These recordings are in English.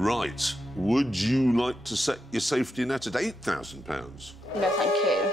Right. Would you like to set your safety net at £8,000? No, thank you.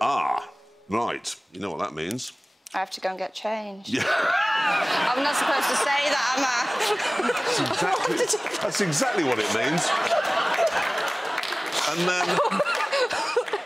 Ah, right. You know what that means. I have to go and get changed. Yeah. I'm not supposed to say that, am I? That's exactly, that's exactly what it means. And then...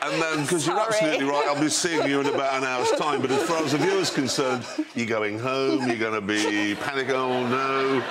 And then, because you're absolutely right, I'll be seeing you in about an hour's time. But as far as the viewer's concerned, you're going home, you're going to be panicking, oh no.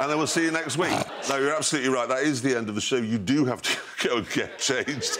And then we'll see you next week. No, you're absolutely right. That is the end of the show. You do have to go and get changed.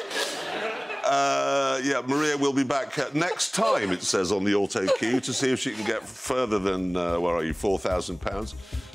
Uh, yeah, Maria will be back uh, next time, it says on the auto cue, to see if she can get further than, uh, where are you, £4,000.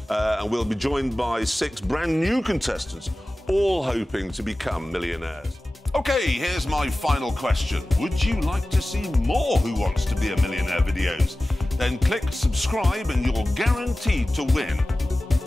Uh, and we'll be joined by six brand new contestants, all hoping to become millionaires. OK, here's my final question. Would you like to see more Who Wants to Be a Millionaire videos? Then click subscribe and you're guaranteed to win.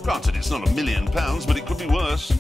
Granted, it's not a million pounds, but it could be worse.